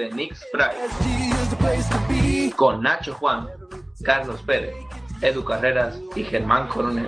de Pride con Nacho Juan, Carlos Pérez, Edu Carreras y Germán Coronel.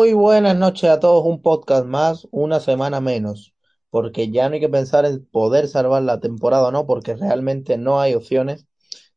Muy buenas noches a todos, un podcast más, una semana menos, porque ya no hay que pensar en poder salvar la temporada o no, porque realmente no hay opciones,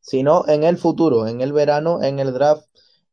sino en el futuro, en el verano, en el draft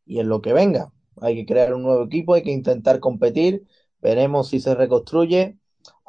y en lo que venga. Hay que crear un nuevo equipo, hay que intentar competir, veremos si se reconstruye.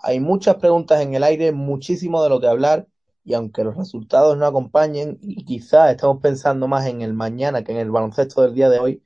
Hay muchas preguntas en el aire, muchísimo de lo que hablar, y aunque los resultados no acompañen, y quizás estemos pensando más en el mañana que en el baloncesto del día de hoy,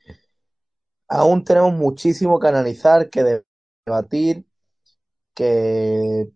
aún tenemos muchísimo que analizar, que debatir, que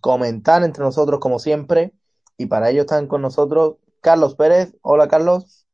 comentar entre nosotros como siempre. Y para ello están con nosotros Carlos Pérez. Hola Carlos.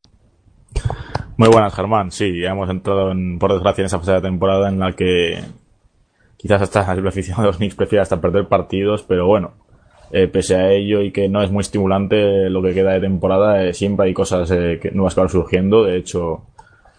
Muy buenas, Germán. Sí, ya hemos entrado, en, por desgracia, en esa fase de temporada en la que quizás hasta el aficionado de los Knicks prefiera hasta perder partidos, pero bueno, eh, pese a ello y que no es muy estimulante lo que queda de temporada, eh, siempre hay cosas eh, nuevas que van surgiendo. De hecho,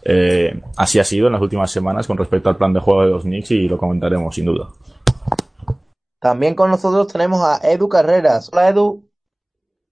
eh, así ha sido en las últimas semanas con respecto al plan de juego de los Knicks y lo comentaremos sin duda. También con nosotros tenemos a Edu Carreras. Hola Edu.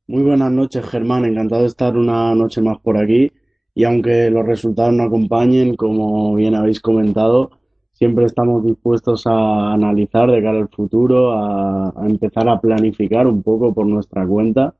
Muy buenas noches Germán, encantado de estar una noche más por aquí y aunque los resultados no acompañen, como bien habéis comentado, siempre estamos dispuestos a analizar de cara al futuro, a, a empezar a planificar un poco por nuestra cuenta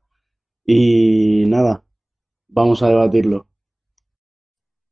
y nada, vamos a debatirlo.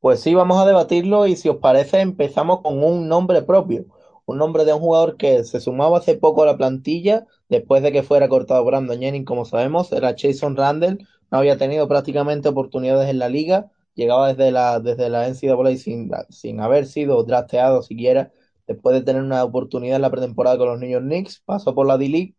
Pues sí, vamos a debatirlo y si os parece empezamos con un nombre propio, un nombre de un jugador que se sumaba hace poco a la plantilla después de que fuera cortado Brandon Jennings, como sabemos, era Jason Randall, no había tenido prácticamente oportunidades en la liga, llegaba desde la, desde la NCAA sin, sin haber sido drafteado siquiera, después de tener una oportunidad en la pretemporada con los New York Knicks, pasó por la D-League,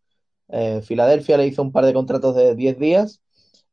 eh, Filadelfia le hizo un par de contratos de 10 días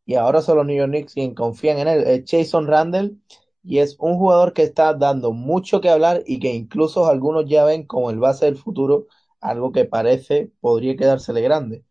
y ahora son los New York Knicks quien confían en él, Jason Randall y es un jugador que está dando mucho que hablar y que incluso algunos ya ven como el base del futuro, algo que parece podría quedársele grande.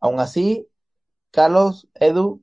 Aún así, Carlos, Edu,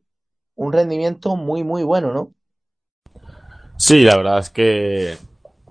un rendimiento muy, muy bueno, ¿no? Sí, la verdad es que,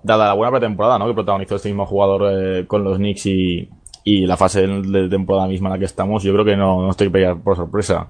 dada la buena pretemporada ¿no? que protagonizó este mismo jugador eh, con los Knicks y, y, la fase de temporada misma en la que estamos, yo creo que no, no estoy por sorpresa.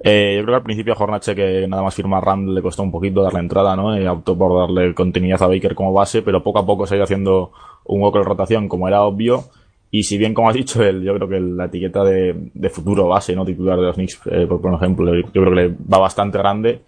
Eh, yo creo que al principio a que nada más firmar Rand, le costó un poquito darle entrada, ¿no? Y optó por darle continuidad a Baker como base, pero poco a poco se ha ido haciendo un hueco rotación, como era obvio. Y si bien, como has dicho, él, yo creo que la etiqueta de, futuro base, ¿no? Titular de los Knicks, eh, por, ejemplo, yo creo que le va bastante grande.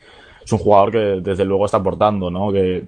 Es un jugador que desde luego está aportando, ¿no? Que,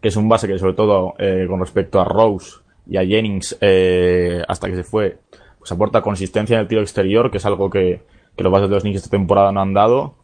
que es un base que sobre todo eh, con respecto a Rose y a Jennings eh, hasta que se fue, pues aporta consistencia en el tiro exterior, que es algo que, que los bases de los Knicks esta temporada no han dado,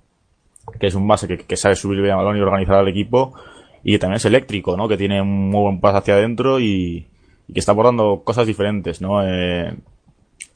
que es un base que, sabe subir bien el balón y organizar al equipo, y que también es eléctrico, ¿no? Que tiene un muy buen paso hacia adentro y, que está aportando cosas diferentes, ¿no? Eh,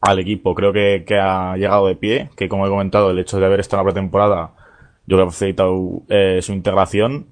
al equipo. Creo que, ha llegado de pie, que como he comentado, el hecho de haber estado en la pretemporada, yo creo que ha facilitado eh, su integración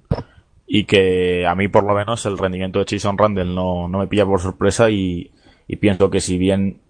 y que a mí por lo menos el rendimiento de Jason Randall no, no me pilla por sorpresa y pienso que si bien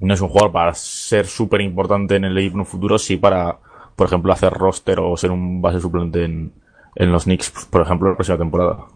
no es un jugador para ser súper importante en el equipo futuro, sí para, por ejemplo, hacer roster o ser un base suplente en, en los Knicks, por ejemplo, la próxima temporada.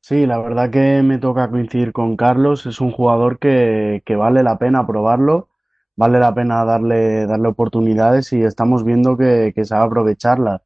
Sí, la verdad que me toca coincidir con Carlos. Es un jugador que, que vale la pena probarlo, vale la pena darle, darle oportunidades y estamos viendo que, que sabe aprovecharlas.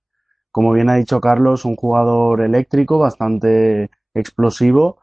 Como bien ha dicho Carlos, un jugador eléctrico, bastante explosivo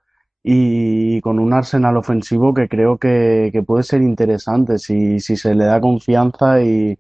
y con un arsenal ofensivo que creo que, puede ser interesante si, si, se le da confianza y,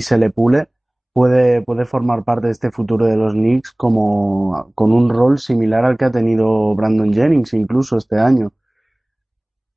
se le pule. Puede, puede formar parte de este futuro de los Knicks como con un rol similar al que ha tenido Brandon Jennings incluso este año.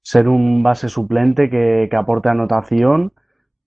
Ser un base suplente que, aporte anotación,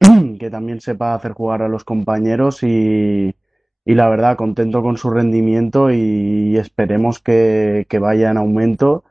que también sepa hacer jugar a los compañeros y, y la verdad contento con su rendimiento y, esperemos que, que vaya en aumento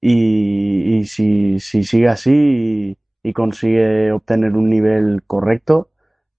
y, si, si, sigue así y consigue obtener un nivel correcto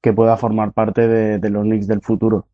que pueda formar parte de, los Knicks del futuro.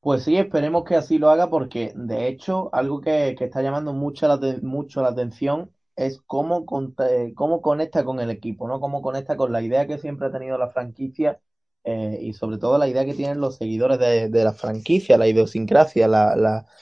Pues sí, esperemos que así lo haga porque de hecho algo que, que está llamando mucho la, mucho la atención es cómo, cómo conecta con el equipo, ¿no? Cómo conecta con la idea que siempre ha tenido la franquicia eh, y sobre todo la idea que tienen los seguidores de, de la franquicia, la idiosincrasia, la,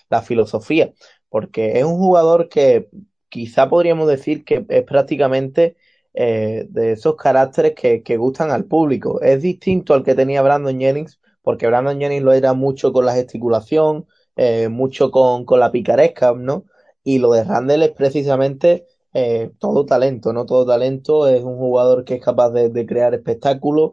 la, filosofía, porque es un jugador que quizá podríamos decir que es prácticamente eh, de esos caracteres que, gustan al público. Es distinto al que tenía Brandon Jennings, porque Brandon Jennings lo era mucho con la gesticulación, eh, mucho con, con, la picaresca, ¿no? Y lo de Randall es precisamente eh, todo talento, ¿no? Todo talento. Es un jugador que es capaz de, de crear espectáculos.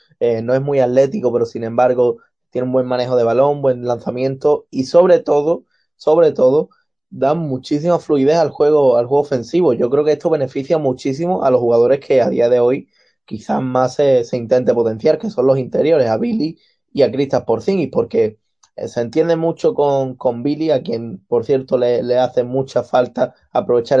Eh, no es muy atlético, pero sin embargo tiene un buen manejo de balón, buen lanzamiento y sobre todo, sobre todo, da muchísima fluidez al juego, al juego ofensivo. Yo creo que esto beneficia muchísimo a los jugadores que a día de hoy quizás más se, se intente potenciar, que son los interiores, a Billy y a Kristaps Porzingis, porque eh, se entiende mucho con, con Billy, a quien, por cierto, le, le, hace mucha falta aprovechar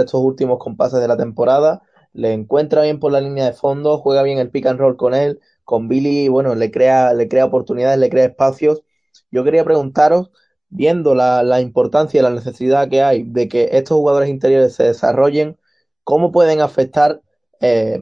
estos últimos compases de la temporada. Le encuentra bien por la línea de fondo, juega bien el pick and roll con él. Con Billy, bueno, le crea, le crea oportunidades, le crea espacios. Yo quería preguntaros, viendo la, la importancia y la necesidad que hay de que estos jugadores interiores se desarrollen, ¿cómo pueden afectar eh,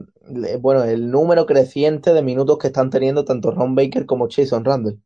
bueno, el número creciente de minutos que están teniendo tanto Ron Baker como Jason Randall?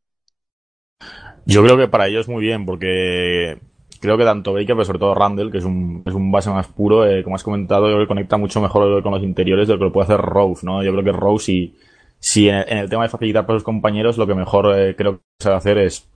Yo creo que para ellos muy bien, porque creo que tanto Baker, pero sobre todo Randall, que es un, es un base más puro, eh, como has comentado, yo creo que conecta mucho mejor con los interiores de lo que lo puede hacer Rose, ¿no? Yo creo que Rose, si, si en, el, tema de facilitar para sus compañeros, lo que mejor eh, creo que a hacer es,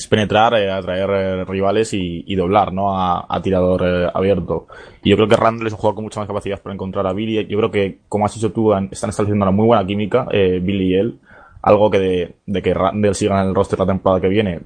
es penetrar, eh, atraer eh, rivales y, doblar, ¿no? A, tirador eh, abierto. Y yo creo que Randall es un jugador con mucha más capacidad para encontrar a Billy. Yo creo que, como has dicho tú, están estableciendo una muy buena química, Billy y él algo que de, que Randall siga en el roster la temporada que viene,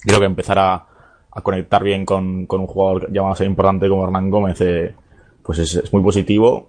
creo que empezará a conectar bien con, con un jugador ya más importante como Hernán Gómez, eh, pues es, muy positivo.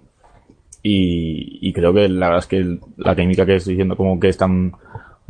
Y, creo que la verdad es que la técnica que estoy diciendo, como que están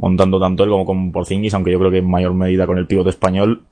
montando tanto él como con Porzingis, aunque yo creo que en mayor medida con el pivote español,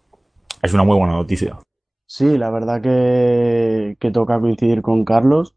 es una muy buena noticia. Sí, la verdad que, que toca coincidir con Carlos.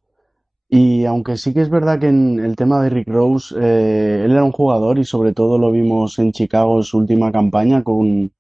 Y aunque sí que es verdad que en el tema de Rick Rose, eh, él era un jugador y sobre todo lo vimos en Chicago en su última campaña con,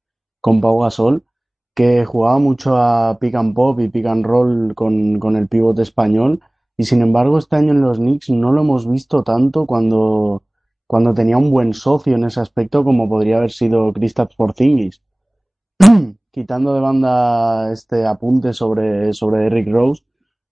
con Pau Gasol, que jugaba mucho a pick and pop y pick and roll con, con el pivote español. Y sin embargo, este año en los Knicks no lo hemos visto tanto cuando, cuando tenía un buen socio en ese aspecto como podría haber sido Kristaps Porzingis. Quitando de banda este apunte sobre, sobre Rick Rose,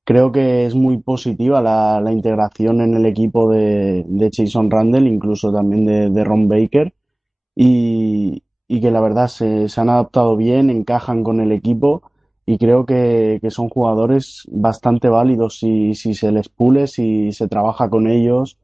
creo que es muy positiva la, la integración en el equipo de, Jason Randall, incluso también de, de Ron Baker, y, y, que la verdad se, se, han adaptado bien, encajan con el equipo y creo que, que son jugadores bastante válidos si, si, se les pule, si se trabaja con ellos,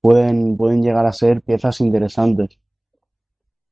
pueden, pueden llegar a ser piezas interesantes.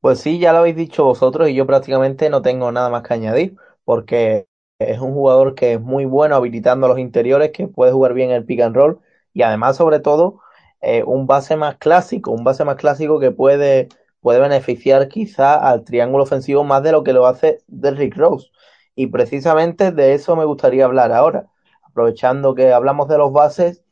Pues sí, ya lo habéis dicho vosotros y yo prácticamente no tengo nada más que añadir, porque es un jugador que es muy bueno habilitando los interiores, que puede jugar bien el pick and roll y además, sobre todo, eh, un base más clásico, un base más clásico que puede, puede beneficiar quizá al triángulo ofensivo más de lo que lo hace Derrick Rose. Y precisamente de eso me gustaría hablar ahora, aprovechando que hablamos de los bases,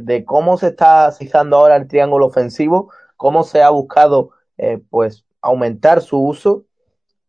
de cómo se está cizando ahora el triángulo ofensivo, cómo se ha buscado eh, pues aumentar su uso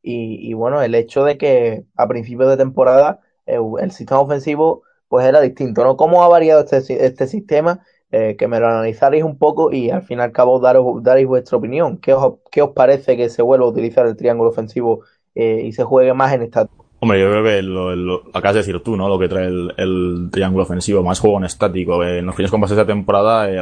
y, y, bueno, el hecho de que a principios de temporada eh, el sistema ofensivo pues era distinto, ¿no? ¿Cómo ha variado este, este sistema? Eh, que me lo analizaréis un poco y al fin y al cabo daros, daréis vuestra opinión. ¿Qué os, ¿Qué os parece que se vuelva a utilizar el triángulo ofensivo eh, y se juegue más en esta... Hombre, yo creo que lo, acabas de decir tú, ¿no? Lo que trae el, triángulo ofensivo, más juego en estático. Eh, en los primeros compases de temporada eh,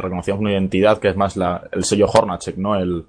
reconocíamos una identidad que es más el sello Hornacek, ¿no? El,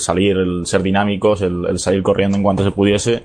salir, el ser dinámicos, el, salir corriendo en cuanto se pudiese.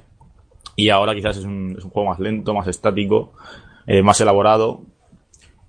Y ahora quizás es un, juego más lento, más estático, eh, más elaborado.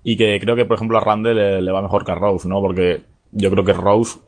Y que creo que, por ejemplo, a Randall le, va mejor que a Rose, ¿no? Porque yo creo que Rose,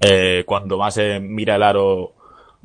eh, cuando más mira el aro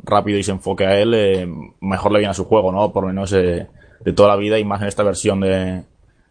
rápido y se enfoque a él, eh, mejor le viene a su juego, ¿no? Por lo menos eh, de toda la vida y más en esta versión de,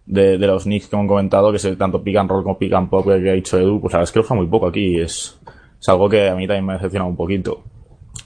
de, de los Knicks que hemos comentado, que es tanto pick and roll como pick and pop que ha dicho Edu, pues la verdad es que fue muy poco aquí. Es, es algo que a mí también me ha decepcionado un poquito.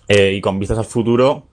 Eh, y con vistas al futuro,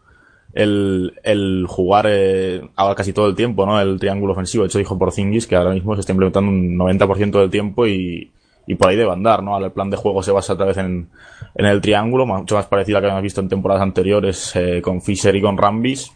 el, el jugar eh, ahora casi todo el tiempo, ¿no? El triángulo ofensivo. De hecho, dijo Porzingis que ahora mismo se está implementando un 90% del tiempo y, y por ahí debe andar, ¿no? El plan de juego se basa otra vez en, en el triángulo, mucho más parecido a lo que hemos visto en temporadas anteriores eh, con Fisher y con Rambis.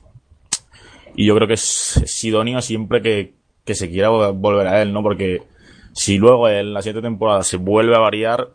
Y yo creo que es, idóneo siempre que, que se quiera volver a él, ¿no? Porque si luego en la siguiente temporada se vuelve a variar,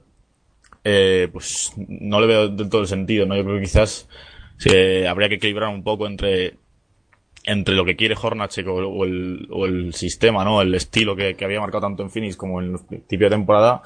eh, pues no le veo del todo el sentido, ¿no? Yo creo que quizás habría que equilibrar un poco entre entre lo que quiere Hornacek o, el, o el sistema, ¿no? El estilo que, había marcado tanto en Phoenix como en el principio de temporada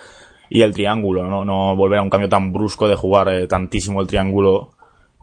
y el triángulo, ¿no? No volver a un cambio tan brusco de jugar eh, tantísimo el triángulo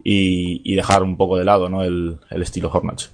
y, dejar un poco de lado, ¿no? El, estilo Hornacek.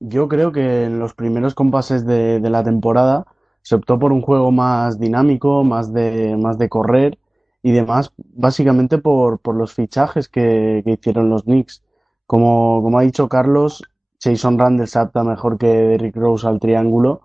Yo creo que en los primeros compases de, la temporada se optó por un juego más dinámico, más de, más de correr y demás, básicamente por, los fichajes que hicieron los Knicks como, como ha dicho Carlos, Jason Randall se adapta mejor que Derrick Rose al triángulo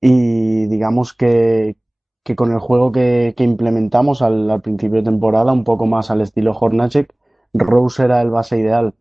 y digamos que, que con el juego que, que implementamos al, principio de temporada, un poco más al estilo Hornacek, Rose era el base ideal.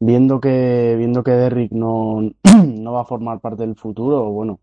Viendo que, viendo que Derrick no, no va a formar parte del futuro, bueno,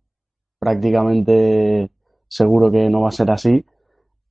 prácticamente seguro que no va a ser así,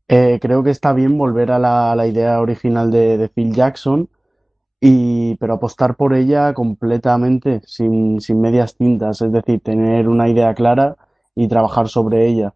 eh, creo que está bien volver a la, la idea original de, de Phil Jackson y, pero apostar por ella completamente, sin, sin medias tintas, es decir, tener una idea clara y trabajar sobre ella.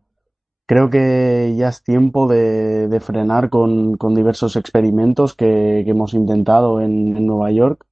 Creo que ya es tiempo de, de frenar con, con, diversos experimentos que, que hemos intentado en, en, Nueva York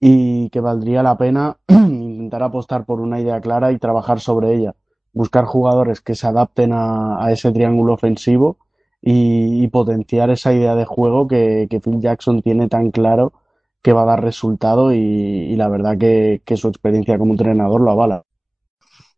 y que valdría la pena intentar apostar por una idea clara y trabajar sobre ella. Buscar jugadores que se adapten a, ese triángulo ofensivo y, y, potenciar esa idea de juego que, que Phil Jackson tiene tan claro que va a dar resultado y, la verdad que, su experiencia como entrenador lo avala.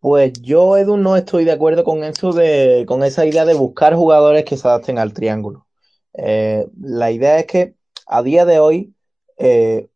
Pues yo, Edu, no estoy de acuerdo con eso de, con esa idea de buscar jugadores que se adapten al triángulo. Eh, la idea es que a día de hoy eh,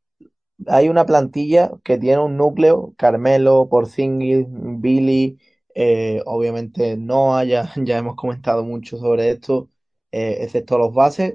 hay una plantilla que tiene un núcleo, Carmelo, Porzingis, Billy, eh, obviamente no haya, ya hemos comentado mucho sobre esto, excepto los bases,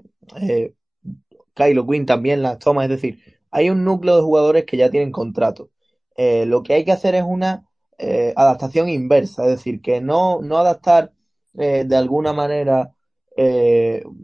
Kylo Quinn también las toma, es decir, hay un núcleo de jugadores que ya tienen contrato. Eh, lo que hay que hacer es una eh, adaptación inversa, es decir, que no, no adaptar eh, de alguna manera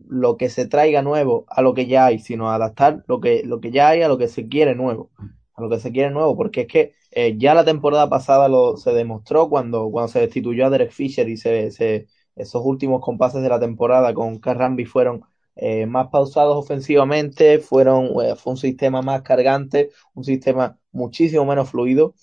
lo que se traiga nuevo a lo que ya hay, sino adaptar lo que, lo que ya hay a lo que se quiere nuevo, a lo que se quiere nuevo, porque es que ya la temporada pasada lo, se demostró cuando, cuando se destituyó a Derek Fisher y se, se esos últimos compases de la temporada con Carrambi fueron eh, más pausados ofensivamente, fueron, eh, fue un sistema más cargante, un sistema muchísimo menos fluido,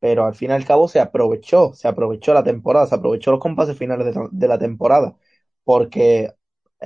pero al fin y al cabo se aprovechó, se aprovechó la temporada, se aprovechó los compases finales de, de la temporada, porque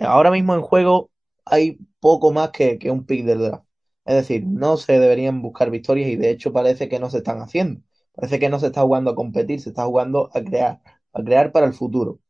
ahora mismo en juego hay poco más que, que un pick del draft. Es decir, no se deberían buscar victorias y de hecho parece que no se están haciendo. Parece que no se está jugando a competir, se está jugando a crear, a crear para el futuro.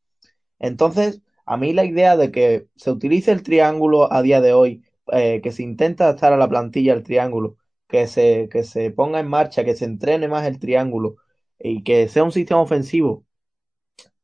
Entonces, a mí la idea de que se utilice el triángulo a día de hoy, eh, que se intenta adaptar a la plantilla el triángulo, que se, que se ponga en marcha, que se entrene más el triángulo y que sea un sistema ofensivo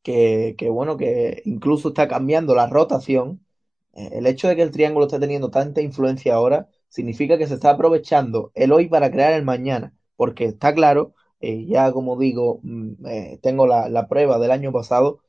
que, que bueno, que incluso está cambiando la rotación. Eh, el hecho de que el triángulo esté teniendo tanta influencia ahora significa que se está aprovechando el hoy para crear el mañana, porque está claro, eh, ya como digo, mm, eh, tengo la, la prueba del año pasado,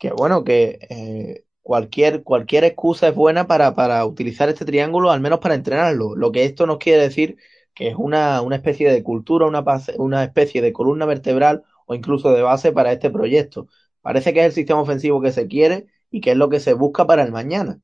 que bueno, que eh, cualquier, cualquier excusa es buena para, para utilizar este triángulo, al menos para entrenarlo. Lo que esto nos quiere decir que es una, una especie de cultura, una, una especie de columna vertebral o incluso de base para este proyecto. Parece que es el sistema ofensivo que se quiere y que es lo que se busca para el mañana.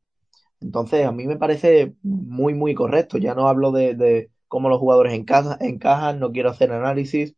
Entonces, a mí me parece muy, muy correcto. Ya no hablo de, de cómo los jugadores encajan, encajan, no quiero hacer análisis,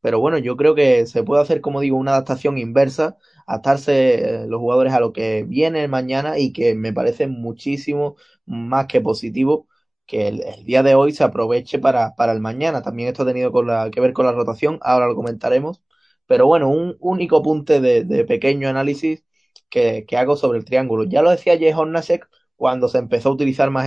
pero bueno, yo creo que se puede hacer, como digo, una adaptación inversa adaptarse eh, los jugadores a lo que viene mañana y que me parece muchísimo más que positivo que el, día de hoy se aproveche para, para, el mañana. También esto ha tenido que ver con la rotación, ahora lo comentaremos. Pero bueno, un único punto de, de pequeño análisis que, que, hago sobre el triángulo. Ya lo decía Jay Hornacek cuando se empezó a utilizar más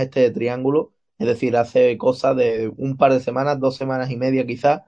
este triángulo, es decir, hace cosa de un par de semanas, dos semanas y media quizás,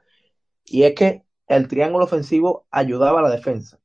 y es que el triángulo ofensivo ayudaba a la defensa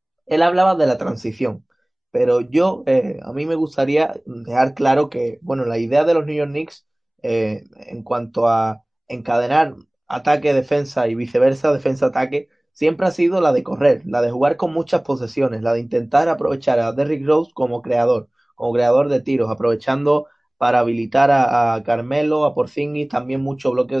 él hablaba de la transición, pero yo, eh, a mí me gustaría dejar claro que, bueno, la idea de los New York Knicks eh, en cuanto a encadenar ataque, defensa y viceversa, defensa-ataque, siempre ha sido la de correr, la de jugar con muchas posesiones, la de intentar aprovechar a Derrick Rose como creador, como creador de tiros, aprovechando para habilitar a, Carmelo, a Porzingis, también mucho bloqueo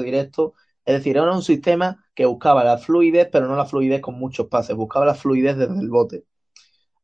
directo. Es decir, era un sistema que buscaba la fluidez, pero no la fluidez con muchos pases, buscaba la fluidez desde el bote.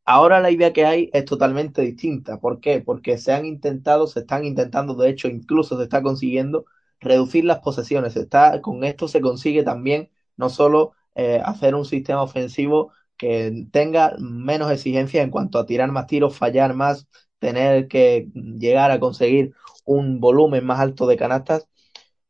Ahora la idea que hay es totalmente distinta. ¿Por qué? Porque se han intentado, se están intentando, de hecho, incluso se está consiguiendo reducir las posesiones. Está, con esto se consigue también no solo eh, hacer un sistema ofensivo que tenga menos exigencia en cuanto a tirar más tiros, fallar más, tener que llegar a conseguir un volumen más alto de canastas,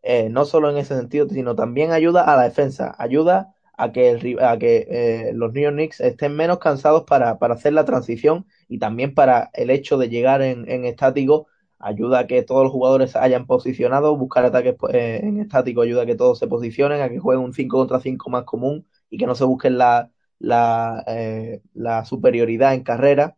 eh, no solo en ese sentido, sino también ayuda a la defensa, ayuda a que, a que eh, los New York Knicks estén menos cansados para, para, hacer la transición y también para el hecho de llegar en, estático ayuda a que todos los jugadores hayan posicionado, buscar ataques eh, en estático ayuda a que todos se posicionen, a que jueguen un 5 contra 5 más común y que no se busquen la, la, eh, la superioridad en carrera,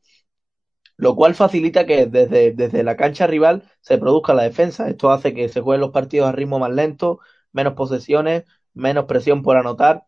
lo cual facilita que desde, desde la cancha rival se produzca la defensa. Esto hace que se jueguen los partidos a ritmo más lento, menos posesiones, menos presión por anotar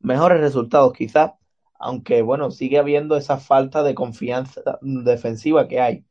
mejores resultados quizás, aunque bueno, sigue habiendo esa falta de confianza defensiva que hay.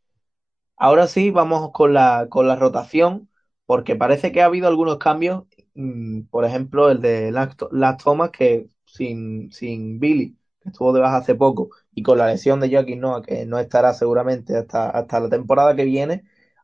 Ahora sí, vamos con la, con la rotación, porque parece que ha habido algunos cambios, mm, por ejemplo, el de Las Thomas, que sin, sin Billy, estuvo de baja hace poco, y con la lesión de Joaquín Noah, que no estará seguramente hasta, hasta la temporada que viene,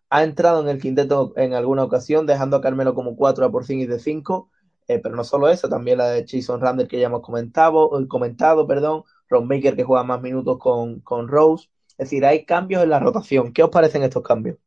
ha entrado en el quinteto en alguna ocasión, dejando a Carmelo como 4 a por y de 5, eh, pero no solo eso, también la de Jason Randall que ya hemos comentado, eh, comentado perdón, Ron Baker que juega más minutos con, con Rose. Es decir, hay cambios en la rotación. ¿Qué os parecen estos cambios?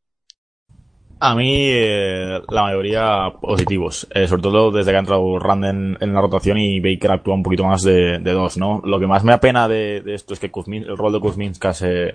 A mí, eh, la mayoría positivos. sobre todo desde que ha entrado Randall en, la rotación y Baker actúa un poquito más de, dos, ¿no? Lo que más me apena de, de esto es que el rol de Kuzminska se,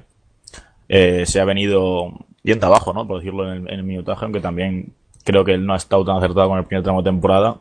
se ha venido yendo abajo, ¿no? Por decirlo en el, en minutaje, aunque también creo que él no ha estado tan acertado con el primer tramo de temporada.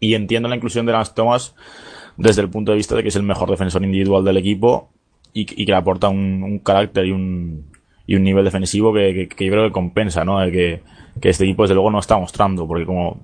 Y entiendo la inclusión de Lance Thomas desde el punto de vista de que es el mejor defensor individual del equipo y, que le aporta un, carácter y un, y un nivel defensivo que, que, yo creo que compensa, ¿no? Que, que este equipo desde luego no está mostrando, porque como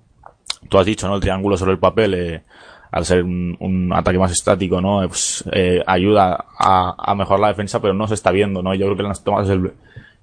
tú has dicho, ¿no? El triángulo sobre el papel, eh, al ser un, ataque más estático, ¿no? Pues, eh, ayuda a, mejorar la defensa, pero no se está viendo, ¿no? Yo creo que Lance Thomas es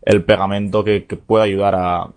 el, pegamento que, que puede ayudar a,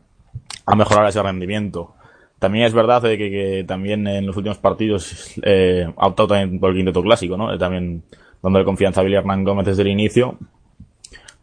mejorar ese rendimiento. También es verdad de que, también en los últimos partidos eh, ha optado también por el quinteto clásico, ¿no? Eh, también dándole confianza a Billy Hernán Gómez desde el inicio.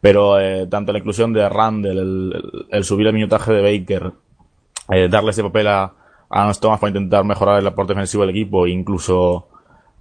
Pero eh, tanto la inclusión de Randall, el, subir el minutaje de Baker, eh, darle ese papel a, a para intentar mejorar el aporte defensivo del equipo, e incluso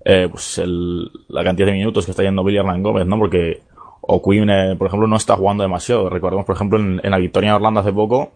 eh, pues el, la cantidad de minutos que está yendo Billy Hernán Gómez, ¿no? Porque O'Quinn, eh, por ejemplo, no está jugando demasiado. Recordemos, por ejemplo, en, en la victoria en Orlando hace poco,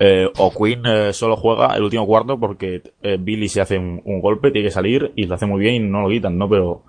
eh, o Queen eh, solo juega el último cuarto porque eh, Billy se hace un, golpe, tiene que salir y lo hace muy bien y no lo quitan, ¿no? Pero,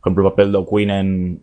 por ejemplo, el papel de O'Quinn en,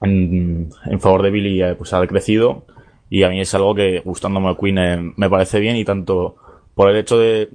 en, favor de Billy eh, pues ha decrecido y a mí es algo que gustándome Queen me parece bien y tanto por el hecho de,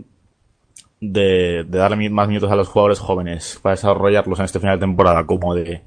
de, de, darle más minutos a los jugadores jóvenes para desarrollarlos en este final de temporada como de,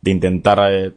de intentar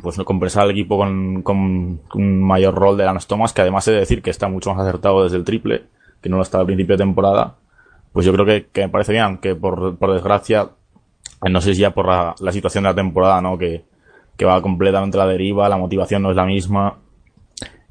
pues no compensar al equipo con, con, un mayor rol de Lance Thomas, que además he de decir que está mucho más acertado desde el triple, que no lo estaba al principio de temporada, pues yo creo que, que me parece bien, aunque por, por desgracia, eh, no sé si ya por la, la situación de la temporada, ¿no? Que, que va completamente a la deriva, la motivación no es la misma,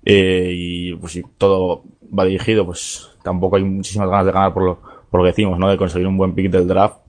eh, y pues si todo va dirigido, pues tampoco hay muchísimas ganas de ganar por lo, por lo que decimos, ¿no? De conseguir un buen pick del draft.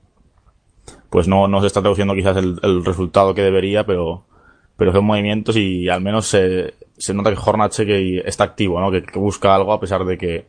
Pues no, no se está traduciendo quizás el, el resultado que debería, pero, pero son movimientos y al menos se, se nota que Hornacek que está activo, ¿no? Que, busca algo a pesar de que,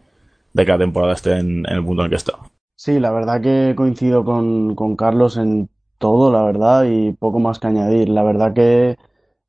de que la temporada esté en, el punto en el que está. Sí, la verdad que coincido con, con Carlos en todo, la verdad, y poco más que añadir. La verdad que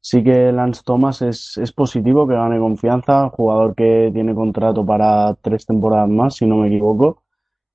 sí que Lance Thomas es, es positivo, que gane confianza, jugador que tiene contrato para tres temporadas más, si no me equivoco,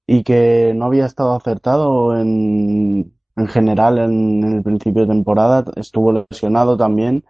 y que no había estado acertado en, en general en, el principio de temporada. Estuvo lesionado también,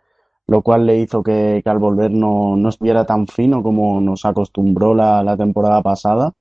lo cual le hizo que, al volver no, no, estuviera tan fino como nos acostumbró la, la temporada pasada.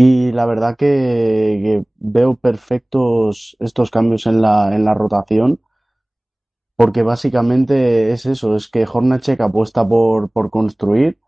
Y la verdad que, veo perfectos estos cambios en la, en la rotación, porque básicamente es eso, es que Hornacek apuesta por, por construir,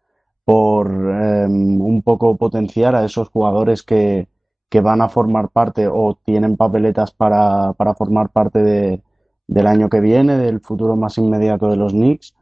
por em, un poco potenciar a esos jugadores que, que van a formar parte o tienen papeletas para, para formar parte de, del año que viene, del futuro más inmediato de los Knicks.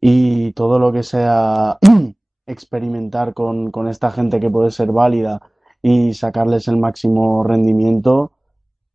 Y todo lo que sea experimentar con, con esta gente que puede ser válida y sacarles el máximo rendimiento,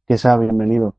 que sea bienvenido.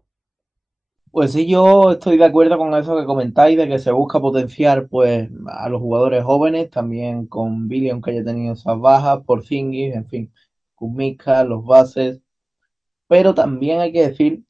Pues sí, yo estoy de acuerdo con eso que comentáis, de que se busca potenciar pues a los jugadores jóvenes, también con Billy, aunque haya tenido esas bajas, por Zingis, en fin, Kumika, los bases. Pero también hay que decir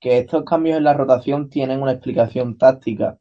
que estos cambios en la rotación tienen una explicación táctica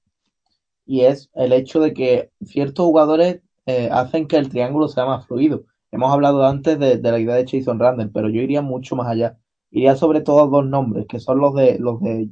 y es el hecho de que ciertos jugadores eh, hacen que el triángulo sea más fluido. Hemos hablado antes de, la idea de Jason Randall, pero yo iría mucho más allá. Iría sobre todo dos nombres, que son los de los de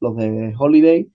los de Holiday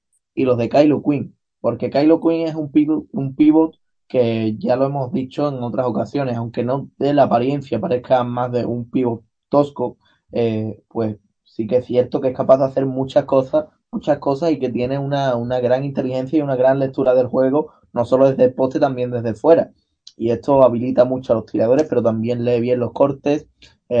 y los de Kylo Quinn, porque Kylo Quinn es un pivot, un pivot que ya lo hemos dicho en otras ocasiones, aunque no de la apariencia parezca más de un pivot tosco, eh, pues sí que es cierto que es capaz de hacer muchas cosas, muchas cosas y que tiene una, una gran inteligencia y una gran lectura del juego, no solo desde el poste, también desde fuera. Y esto habilita mucho a los tiradores, pero también lee bien los cortes, eh,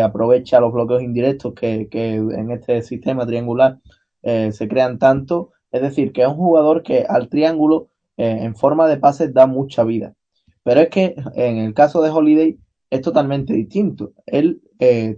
aprovecha los bloqueos indirectos que, que en este sistema triangular eh, se crean tanto. Es decir, que es un jugador que al triángulo eh, en forma de pases da mucha vida. Pero es que en el caso de Holiday es totalmente distinto. Él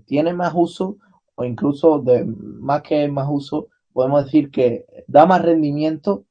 tiene más uso o incluso de más que más uso, podemos decir que da más rendimiento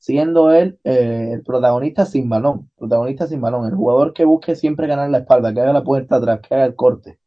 siendo él eh, el protagonista sin balón, protagonista sin balón, el jugador que busque siempre ganar la espalda, que haga la puerta atrás, que haga el corte,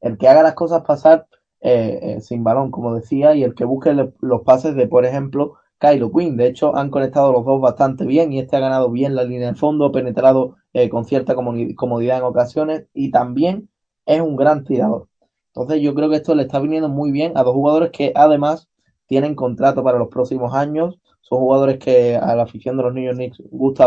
el que haga las cosas pasar eh, eh, sin balón, como decía, y el que busque los pases de, por ejemplo, Kylo Quinn. De hecho, han conectado los dos bastante bien y este ha ganado bien la línea de fondo, ha penetrado con cierta comodidad en ocasiones y también es un gran tirador. Entonces yo creo que esto le está viniendo muy bien a dos jugadores que además tienen contrato para los próximos años. Son jugadores que a la afición de los New York Knicks gusta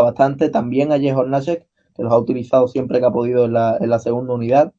bastante. También a Jehor Nashek, que los ha utilizado siempre que ha podido en la, en la segunda unidad.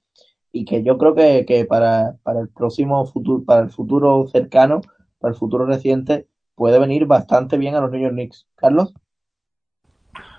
Y que yo creo que, que para, para, el próximo futuro, para el futuro cercano, para el futuro reciente, puede venir bastante bien a los New York Knicks. Carlos.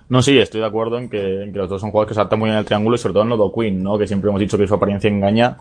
No, sí, estoy de acuerdo en que, en que los dos son jugadores que saltan muy bien el triángulo y sobre todo en Lodo Queen, ¿no? Que siempre hemos dicho que su apariencia engaña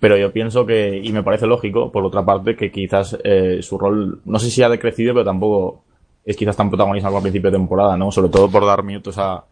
pero yo pienso que, y me parece lógico, por otra parte, que quizás eh, su rol, no sé si ha decrecido, pero tampoco es quizás tan protagonista como al principio de temporada, ¿no? Sobre todo por dar minutos a,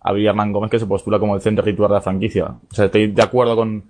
a Villarman Gómez, que se postula como el centro titular de la franquicia. O sea, estoy de acuerdo con,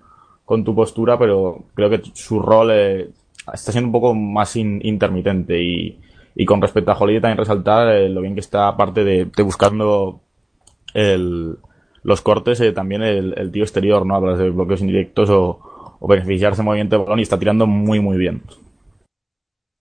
con tu postura, pero creo que su rol eh, está siendo un poco más intermitente. Y, y con respecto a Holiday, también resaltar eh, lo bien que está, aparte de, de buscando el, los cortes, eh, también el, el tío exterior, ¿no? Través de bloqueos indirectos o o beneficiarse del movimiento de balón y está tirando muy, muy bien.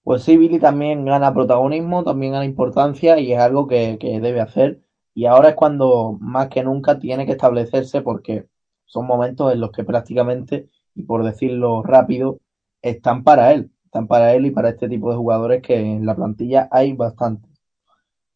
Pues sí, Billy también gana protagonismo, también gana importancia y es algo que, debe hacer. Y ahora es cuando más que nunca tiene que establecerse porque son momentos en los que prácticamente, y por decirlo rápido, están para él. Están para él y para este tipo de jugadores que en la plantilla hay bastante.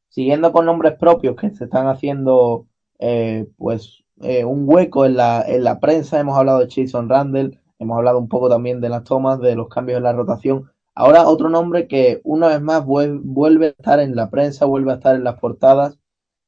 Siguiendo con nombres propios que se están haciendo eh, pues eh, un hueco en la, en la prensa, hemos hablado de Jason Randall, Hemos hablado un poco también de las tomas, de los cambios en la rotación. Ahora otro nombre que una vez más vuelve a estar en la prensa, vuelve a estar en las portadas.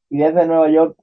Y desde Nueva York,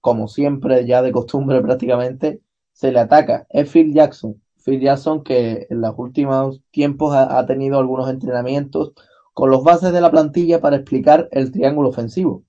como siempre, ya de costumbre prácticamente, se le ataca. Es Phil Jackson. Phil Jackson que en los últimos tiempos ha, tenido algunos entrenamientos con los bases de la plantilla para explicar el triángulo ofensivo.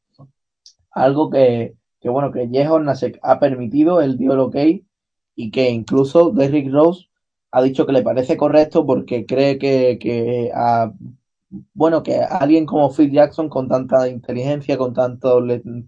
Algo que, bueno, que Jehon Nasek ha permitido, él dio el ok y que incluso Derrick Rose ha dicho que le parece correcto porque cree que, que a, bueno, que alguien como Phil Jackson con tanta inteligencia, con tanta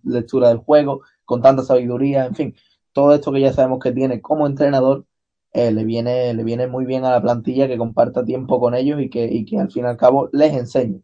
lectura del juego, con tanta sabiduría, en fin, todo esto que ya sabemos que tiene como entrenador, eh, le viene, le viene muy bien a la plantilla que comparta tiempo con ellos y que, y que al fin y al cabo les enseñe.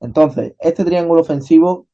Entonces, este triángulo ofensivo,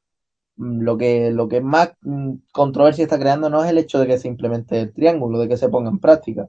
mm, lo que, lo que más mm, controversia está creando no es el hecho de que se implemente el triángulo, de que se ponga en práctica,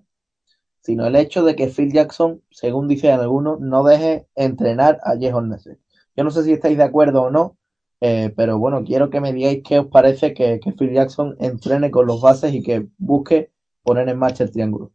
sino el hecho de que Phil Jackson, según dicen algunos, no deje entrenar a Jehon Nesset. Yo no sé si estáis de acuerdo o no, eh, pero bueno, quiero que me digáis qué os parece que, Phil Jackson entrene con los bases y que busque poner en marcha el triángulo.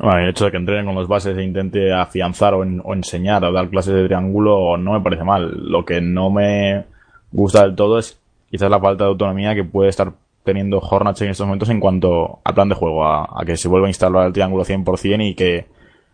El hecho de que entrene con los bases e intente afianzar o, o enseñar o dar clases de triángulo no me parece mal. Lo que no me gusta del todo es quizás la falta de autonomía que puede estar teniendo Hornacek en estos momentos en cuanto al plan de juego, a, que se vuelva a instalar el triángulo 100% y que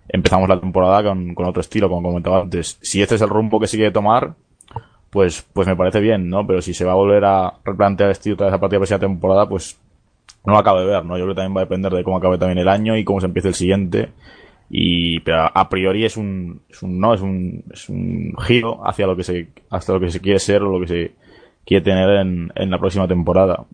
empezamos la temporada con, otro estilo, como comentaba antes. Si este es el rumbo que se quiere tomar, pues, pues me parece bien, ¿no? Pero si se va a volver a replantear el estilo tras a partir de la temporada, pues no lo acabo de ver, ¿no? Yo creo que también va a depender de cómo acabe también el año y cómo se empiece el siguiente. Y, pero a priori es un, es un, no, es un, es un giro hacia lo que se, hasta lo que se quiere ser o lo que se quiere tener en, en la próxima temporada.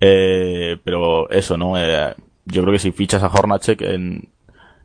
Eh, pero eso, ¿no? Eh, yo creo que si fichas a Hornacek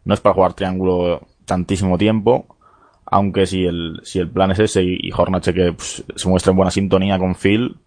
no es para jugar triángulo tantísimo tiempo, aunque si el, si el plan es ese y, Hornacek pues, se muestra en buena sintonía con Phil,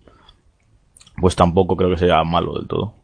pues tampoco creo que sea malo del todo.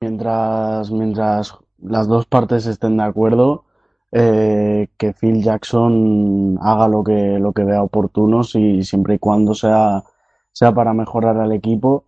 Mientras, mientras las dos partes estén de acuerdo, eh, que Phil Jackson haga lo que, lo que vea oportuno, si, siempre y cuando sea, sea para mejorar al equipo.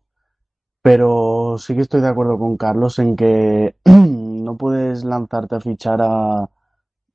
Pero sí que estoy de acuerdo con Carlos en que no puedes lanzarte a fichar a,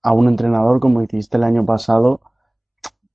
a un entrenador como hiciste el año pasado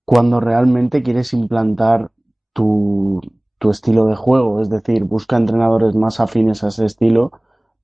cuando realmente quieres implantar tu, tu estilo de juego, es decir, busca entrenadores más afines a ese estilo,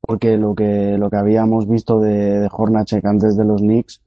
porque lo que, lo que habíamos visto de, de antes de los Knicks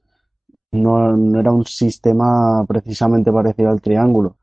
no, no era un sistema precisamente parecido al triángulo.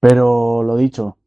Pero lo dicho,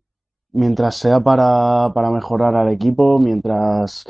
mientras sea para, para mejorar al equipo, mientras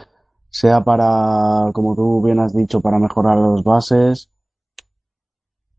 sea para, como tú bien has dicho, para mejorar los bases,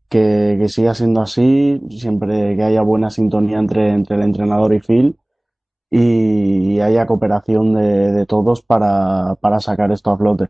que, que siga siendo así, siempre que haya buena sintonía entre, entre el entrenador y Phil y haya cooperación de, de todos para, para sacar esto a flote.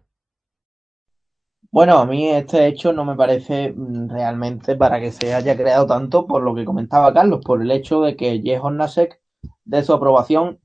Bueno, a mí este hecho no me parece mm, realmente para que se haya creado tanto por lo que comentaba Carlos, por el hecho de que Jeff Hornacek dé su aprobación,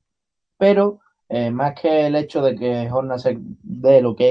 pero eh, más que el hecho de que Hornacek dé el ok,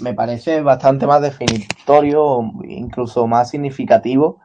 me parece bastante más definitorio, incluso más significativo,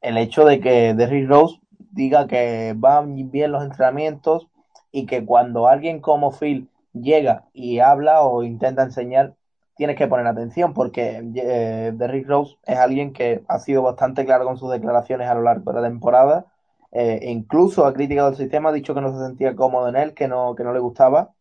el hecho de que Derrick Rose diga que van bien los entrenamientos y que cuando alguien como Phil llega y habla o intenta enseñar, tienes que poner atención porque eh, Derrick Rose es alguien que ha sido bastante claro con sus declaraciones a lo largo de la temporada. Eh, incluso ha criticado el sistema, ha dicho que no se sentía cómodo en él, que no, que no le gustaba.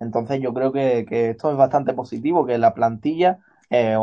Entonces yo creo que, que esto es bastante positivo, que la plantilla eh,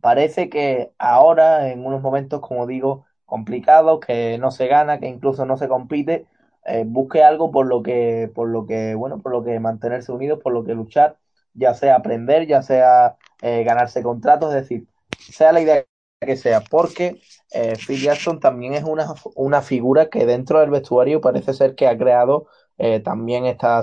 parece que ahora, en unos momentos, como digo, complicados, que no se gana, que incluso no se compite, eh, busque algo por lo que, por lo que, bueno, por lo que mantenerse unidos, por lo que luchar, ya sea aprender, ya sea eh, ganarse contratos, es decir, sea la idea que sea, porque eh, Phil Jackson también es una, una figura que dentro del vestuario parece ser que ha creado eh, también esta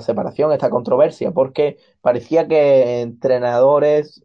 separación, esta controversia, porque parecía que entrenadores,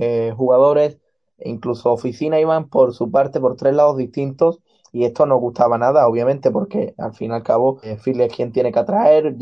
eh, jugadores, incluso oficina iban por su parte por tres lados distintos y esto no gustaba nada, obviamente, porque al fin y al cabo Phil es quien tiene que atraer,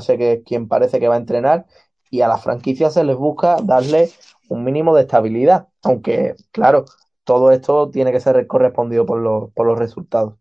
sé que es quien parece que va a entrenar y a las franquicias se les busca darle un mínimo de estabilidad, aunque claro, todo esto tiene que ser correspondido por los, por los resultados.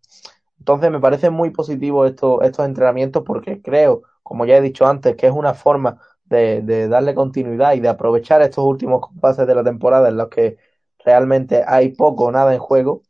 Entonces me parece muy positivo esto, estos entrenamientos porque creo, como ya he dicho antes, que es una forma de, darle continuidad y de aprovechar estos últimos compases de la temporada en los que realmente hay poco o nada en juego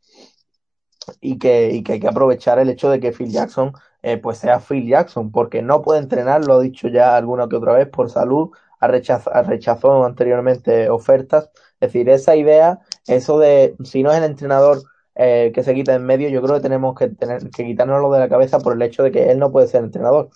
y que, y que hay que aprovechar el hecho de que Phil Jackson eh, pues sea Phil Jackson, porque no puede entrenar, lo he dicho ya alguna que otra vez, por salud, ha, rechaz, ha rechazado anteriormente ofertas. Es decir, esa idea, eso de si no es el entrenador eh, que se quita en medio, yo creo que tenemos que tener que quitárnoslo de la cabeza por el hecho de que él no puede ser entrenador.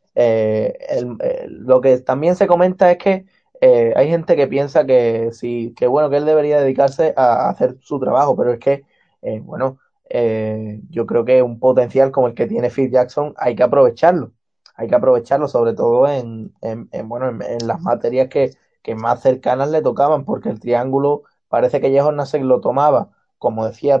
Eh, el, lo que también se comenta es que eh, hay gente que piensa que sí, que bueno, que él debería dedicarse a, hacer su trabajo, pero es que, eh, bueno, eh, yo creo que un potencial como el que tiene Phil Jackson hay que aprovecharlo. Hay que aprovecharlo, sobre todo en, en, en bueno, en, en, las materias que, que, más cercanas le tocaban, porque el triángulo parece que Jehon Nasek lo tomaba, como decía a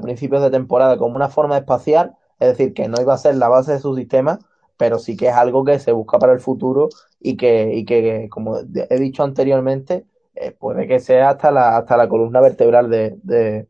principios de temporada, como una forma espacial, es decir, que no iba a ser la base de su sistema, pero sí que es algo que se busca para el futuro y que, y que como he dicho anteriormente, eh, puede que sea hasta la, hasta la columna vertebral de,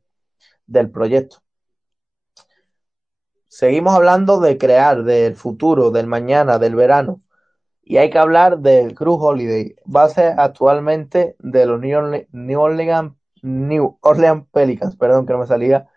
del proyecto. Seguimos hablando de crear, del futuro, del mañana, del verano. Y hay que hablar del Cruz Holiday, base actualmente de los New Orleans, New Orleans, Pelicans, perdón que no me salía,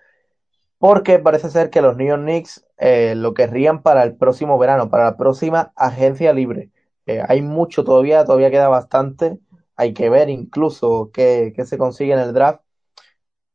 porque parece ser que los New York Knicks eh, lo querrían para el próximo verano, para la próxima agencia libre. Eh, hay mucho todavía, todavía queda bastante. Hay que ver incluso qué, qué se consigue en el draft.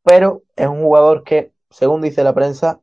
Pero es un jugador que, según dice la prensa,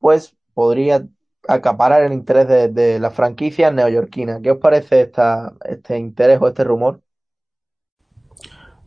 pues podría acaparar el interés de, de la franquicia neoyorquina. ¿Qué os parece esta, este interés o este rumor?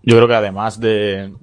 Yo creo que además de,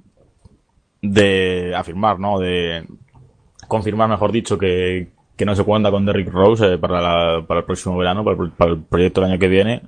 de afirmar, ¿no? De confirmar, mejor dicho, que, que no se cuenta con Derrick Rose eh, para, la, para el próximo verano, para el, para el, proyecto del año que viene.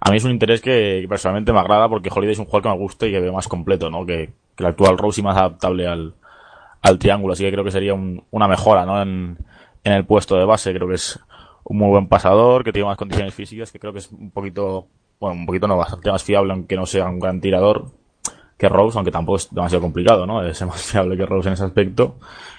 A mí es un interés que, que, personalmente me agrada porque Holiday es un jugador que me gusta y que veo más completo, ¿no? Que, que el actual Rose y más adaptable al, al triángulo. Así que creo que sería un, una mejora, ¿no? En, en el puesto de base. Creo que es un muy buen pasador, que tiene más condiciones físicas, que creo que es un poquito, bueno, un poquito no, bastante más fiable, aunque no sea un gran tirador que Rose, aunque tampoco es demasiado complicado, ¿no? Es más fiable que Rose en ese aspecto.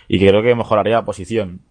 Y que creo que mejoraría la posición.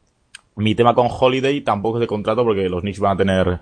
Mi tema con Holiday tampoco es de contrato, porque los Knicks van a tener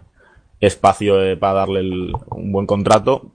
espacio eh, para darle un buen contrato.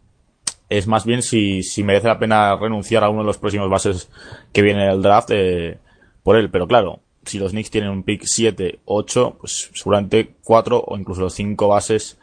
Es más bien si, si merece la pena renunciar a uno de los próximos bases que viene el draft eh, por él. Pero claro, si los Knicks tienen un pick 7, 8, pues seguramente 4 o incluso 5 bases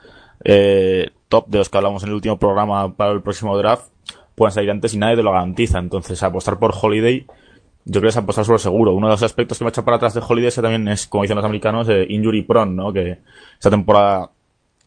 eh, top de los que hablamos en el último programa para el próximo draft pueden salir antes y nadie te lo garantiza. Entonces, apostar por Holiday, yo creo que es apostar sobre seguro. Uno de los aspectos que me ha echado para atrás de Holiday es que también es, como dicen los americanos, eh, injury prone, ¿no? Que esta temporada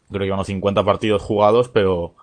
creo que llevan 50 partidos jugados, pero,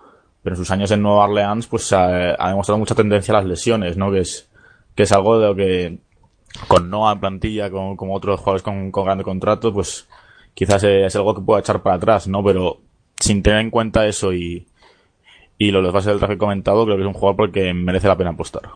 pero en sus años en Nueva Orleans, pues ha, ha, demostrado mucha tendencia a las lesiones, ¿no? Que es, que es algo de lo que con Noah en plantilla, con, como otros jugadores con, con grande contrato, pues quizás es algo que pueda echar para atrás, ¿no? Pero sin tener en cuenta eso y, y los bases del traje comentado, creo que es un jugador por el que merece la pena apostar.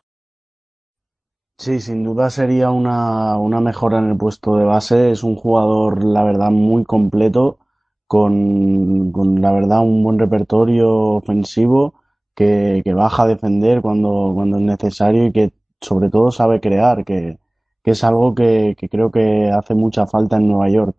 Sí, sin duda sería una, una mejora en el puesto de base. Es un jugador, la verdad, muy completo, con, con la verdad un buen repertorio ofensivo, que, que baja a defender cuando, cuando es necesario y que sobre todo sabe crear, que, que es algo que, creo que hace mucha falta en Nueva York.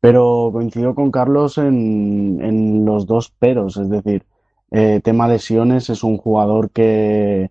Pero coincido con Carlos en, en los dos peros, es decir, eh, tema lesiones, es un jugador que,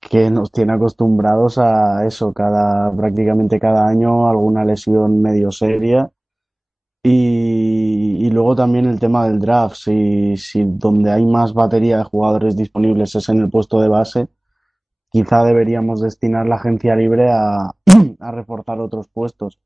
que nos tiene acostumbrados a eso, cada, prácticamente cada año alguna lesión medio seria. Y, y luego también el tema del draft, si, si donde hay más batería de jugadores disponibles es en el puesto de base, quizá deberíamos destinar la agencia libre a, a reforzar otros puestos.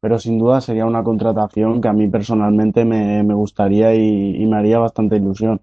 Pero sin duda sería una contratación que a mí personalmente me, gustaría y, me haría bastante ilusión.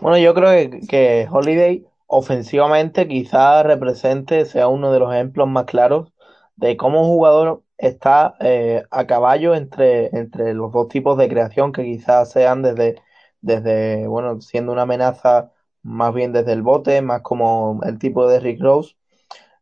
Bueno, yo creo que, que Holiday ofensivamente quizás represente, sea uno de los ejemplos más claros de cómo un jugador está eh, a caballo entre, entre los dos tipos de creación que quizás sean desde, desde, bueno, siendo una amenaza más bien desde el bote, más como el tipo de Rick Rose,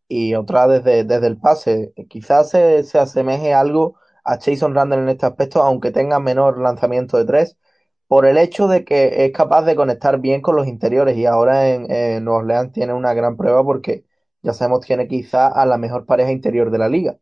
y otra desde, desde el pase. Quizás se, se asemeje algo a Jason Randall en este aspecto, aunque tenga menor lanzamiento de tres por el hecho de que es capaz de conectar bien con los interiores y ahora en, en Nueva Orleans tiene una gran prueba porque ya sabemos tiene quizá a la mejor pareja interior de la liga.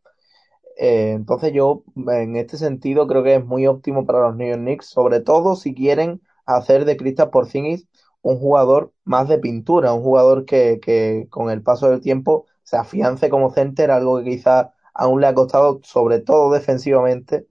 Eh, entonces yo en este sentido creo que es muy óptimo para los New York Knicks, sobre todo si quieren hacer de Kristaps Porzingis un jugador más de pintura, un jugador que, que con el paso del tiempo se afiance como center, algo que quizá aún le ha costado, sobre todo defensivamente,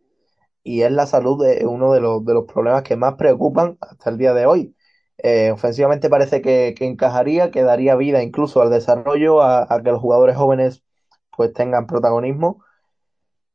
y es la salud de uno de los, de los problemas que más preocupan hasta el día de hoy. Eh, ofensivamente parece que, que, encajaría, que daría vida incluso al desarrollo, a, a, que los jugadores jóvenes pues tengan protagonismo.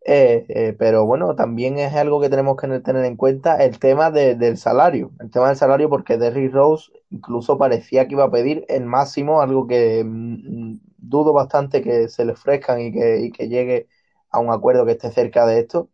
Eh, eh, pero bueno, también es algo que tenemos que tener en cuenta el tema de, del salario. El tema del salario porque Derrick Rose incluso parecía que iba a pedir el máximo, algo que mmm, dudo bastante que se le ofrezcan y que, y que llegue a un acuerdo que esté cerca de esto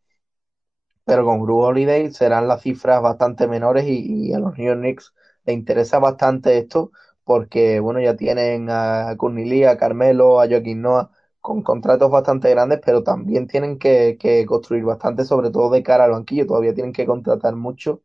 pero con Gru Holiday serán las cifras bastante menores y, a los New York Knicks le interesa bastante esto porque, bueno, ya tienen a Courtney a Carmelo, a Joaquín Noah con contratos bastante grandes, pero también tienen que, que, construir bastante, sobre todo de cara al banquillo. Todavía tienen que contratar mucho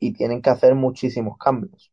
y tienen que hacer muchísimos cambios.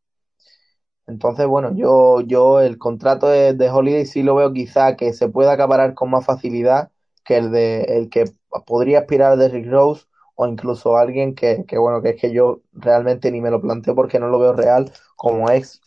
Entonces, bueno, yo, yo el contrato de, de Holiday sí lo veo quizá que se pueda acaparar con más facilidad que el de el que podría aspirar de Rick Rose o incluso alguien que, que, bueno, que es que yo realmente ni me lo planteo porque no lo veo real como es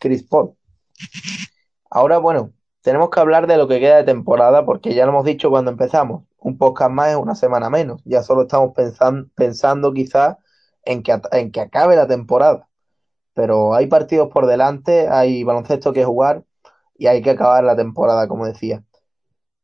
Chris Paul. Ahora, bueno, tenemos que hablar de lo que queda de temporada porque ya lo hemos dicho cuando empezamos. Un podcast más es una semana menos. Ya solo estamos pensando, quizás en que, en que acabe la temporada. Pero hay partidos por delante, hay baloncesto que jugar y hay que acabar la temporada, como decía.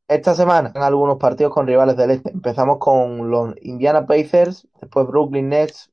Esta semana hay algunos partidos con rivales del este. Empezamos con los Indiana Pacers, después Brooklyn Nets,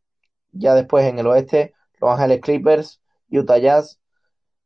ya después en el oeste Los Ángeles Clippers, Utah Jazz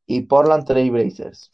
y Portland Trail Blazers.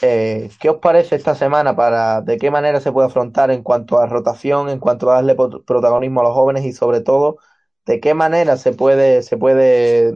Eh, ¿Qué os parece esta semana para de qué manera se puede afrontar en cuanto a rotación, en cuanto a darle protagonismo a los jóvenes y sobre todo de qué manera se puede, se puede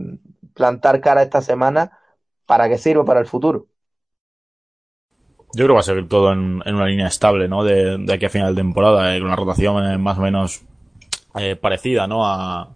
plantar cara esta semana para que sirva para el futuro? Yo creo que va a seguir todo en, una línea estable, ¿no? De, aquí a final de temporada, en una rotación eh, más o menos eh, parecida, ¿no? A,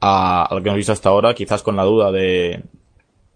a, lo que hemos visto hasta ahora, quizás con la duda de,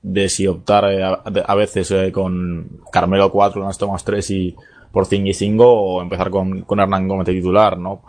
de si optar eh, a, veces con Carmelo 4, Nas Thomas 3 y por y Singo o empezar con, con Hernán Gómez titular, ¿no?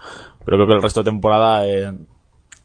Pero creo que el resto de temporada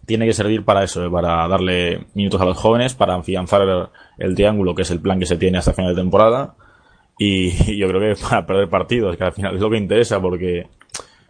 tiene que servir para eso, para darle minutos a los jóvenes, para afianzar el, triángulo, que es el plan que se tiene hasta final de temporada y yo creo que para perder partidos, que al final es lo que interesa porque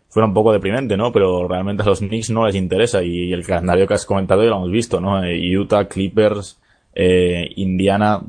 fuera un poco deprimente, ¿no? Pero realmente a los Knicks no les interesa y el calendario que has comentado ya lo hemos visto, ¿no? Eh, Utah, Clippers, eh, Indiana,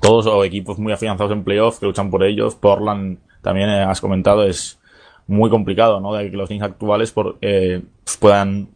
todos o equipos muy afianzados en playoff que luchan por ellos. Portland también eh, has comentado es muy complicado, ¿no? De que los Knicks actuales por, eh, puedan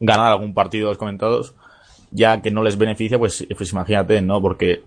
ganar algún partido de los comentados, ya que no les beneficia, pues, pues imagínate, ¿no? Porque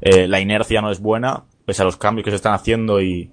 eh, la inercia no es buena pese a los cambios que se están haciendo y,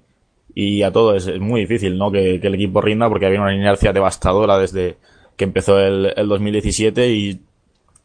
y a todo, es, muy difícil, ¿no? Que, el equipo rinda porque había una inercia devastadora desde que empezó el, el 2017 y,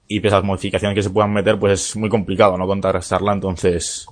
y a las modificaciones que se puedan meter, pues es muy complicado, ¿no? Contrarrestarla, entonces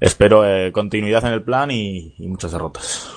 espero eh, continuidad en el plan y, muchas derrotas.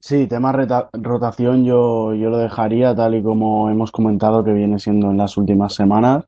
Sí, tema rotación yo, yo lo dejaría tal y como hemos comentado que viene siendo en las últimas semanas.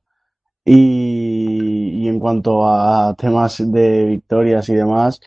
Y, en cuanto a temas de victorias y demás,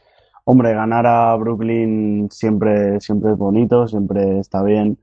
hombre, ganar a Brooklyn siempre, siempre es bonito, siempre está bien.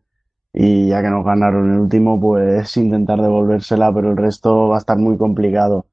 Y ya que nos ganaron el último, pues intentar devolvérsela, pero el resto va a estar muy complicado.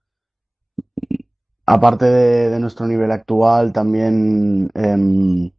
Aparte de, nuestro nivel actual, también em,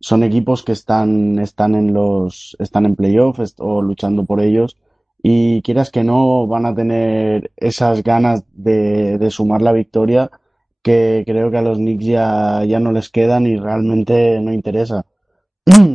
son equipos que están, están en los, están en playoffs o luchando por ellos y quieras que no van a tener esas ganas de, de sumar la victoria que creo que a los Knicks ya, ya no les quedan y realmente no interesa.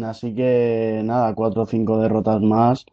Así que nada, cuatro o cinco derrotas más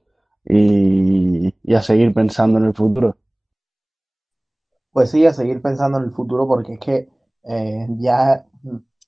y, a seguir pensando en el futuro. Pues sí, a seguir pensando en el futuro porque es que eh, ya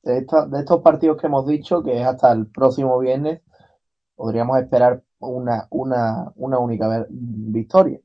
de, de estos partidos que hemos dicho, que es hasta el próximo viernes, podríamos esperar una, una, una única victoria.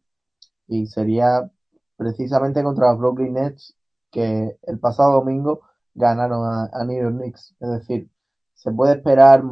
Y sería precisamente contra los Brooklyn Nets que el pasado domingo ganaron a, New York Knicks. Es decir, se puede esperar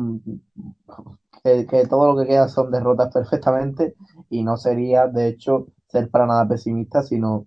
que, todo lo que queda son derrotas perfectamente y no sería, de hecho, ser para nada pesimista, sino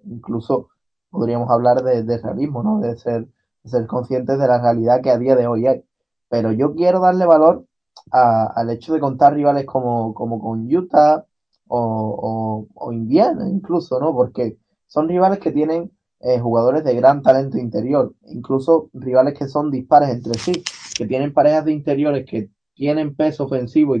incluso podríamos hablar de, realismo, ¿no? De ser, de ser conscientes de la realidad que a día de hoy hay. Pero yo quiero darle valor al hecho de contar rivales como, como con Utah o, o, Indiana incluso, ¿no? Porque son rivales que tienen eh, jugadores de gran talento interior, incluso rivales que son dispares entre sí, que tienen parejas de interiores que tienen peso ofensivo y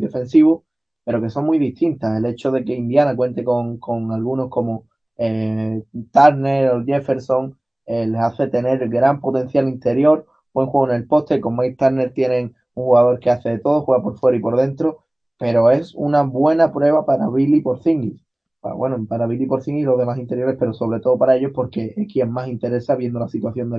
defensivo, pero que son muy distintas. El hecho de que Indiana cuente con, con algunos como eh, Turner o Jefferson eh, les hace tener gran potencial interior, buen juego en el poste, con Mike Turner tienen un jugador que hace de todo, juega por fuera y por dentro, pero es una buena prueba para Billy Porzingis. Para, bueno, para Billy Porzingis y los demás interiores, pero sobre todo para ellos porque es quien más interesa viendo la situación de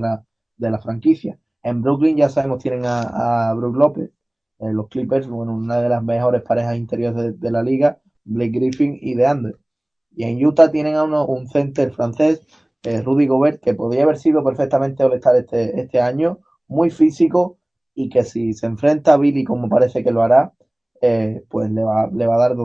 la, de la franquicia. En Brooklyn ya sabemos tienen a, a Brook López, eh, los Clippers, bueno, una de las mejores parejas interiores de, la liga, Blake Griffin y DeAndre. Y en Utah tienen a uno, un center francés, eh, Rudy Gobert, que podría haber sido perfectamente all este, este año, muy físico, y que si se enfrenta a Billy como parece que lo hará, eh, pues le va, le va a dar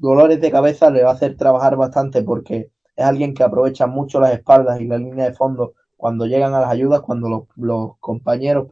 dolores de cabeza, le va a hacer trabajar bastante porque es alguien que aprovecha mucho las espaldas y la línea de fondo cuando llegan a las ayudas, cuando los, compañeros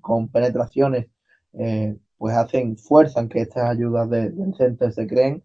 con penetraciones eh, pues hacen fuerza en que estas ayudas del center se creen.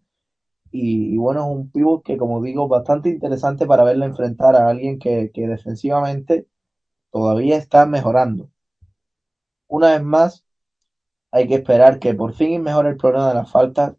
Y, bueno, es un pivot que, como digo, bastante interesante para verle enfrentar a alguien que, que defensivamente todavía está mejorando. Una vez más, hay que esperar que por fin mejore el problema de las faltas,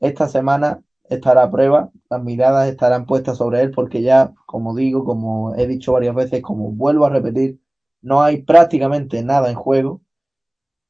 esta semana estará a prueba, las miradas estarán puestas sobre él porque ya, como digo, como he dicho varias veces, como vuelvo a repetir, no hay prácticamente nada en juego.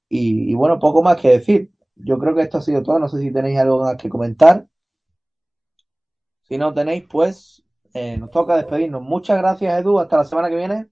Y, y bueno, poco más que decir. Yo creo que esto ha sido todo. No sé si tenéis algo más que comentar. Si no tenéis, pues eh, nos toca despedirnos. Muchas gracias, Edu. Hasta la semana que viene.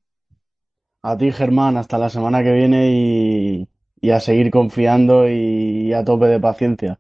A ti, Germán, hasta la semana que viene y, y a seguir confiando y a tope de paciencia.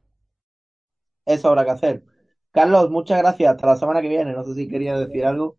Eso habrá que hacer. Carlos, muchas gracias. Hasta la semana que viene. No sé si quería decir algo.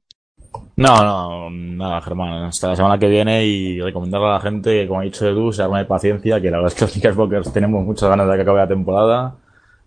No, no, nada, Germán. Hasta la semana que viene y recomendarle a la gente que, como ha dicho Edu, se arme de paciencia, que la verdad es que los Knickerbockers tenemos muchas ganas de que acabe la temporada.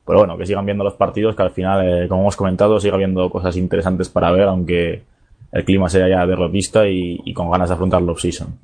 Pero bueno, que sigan viendo los partidos, que al final, eh, como hemos comentado, siga habiendo cosas interesantes para ver, aunque el clima sea ya derrotista y, y con ganas de afrontar la off-season.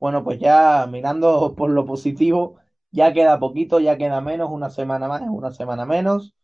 Bueno, pues ya mirando por lo positivo, ya queda poquito, ya queda menos, una semana más, una semana menos.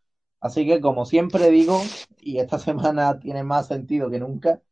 Así que, como siempre digo, y esta semana tiene más sentido que nunca,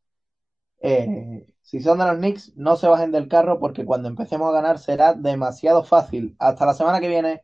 eh, si son de los Knicks, no se bajen del carro porque cuando empecemos a ganar será demasiado fácil. Hasta la semana que viene.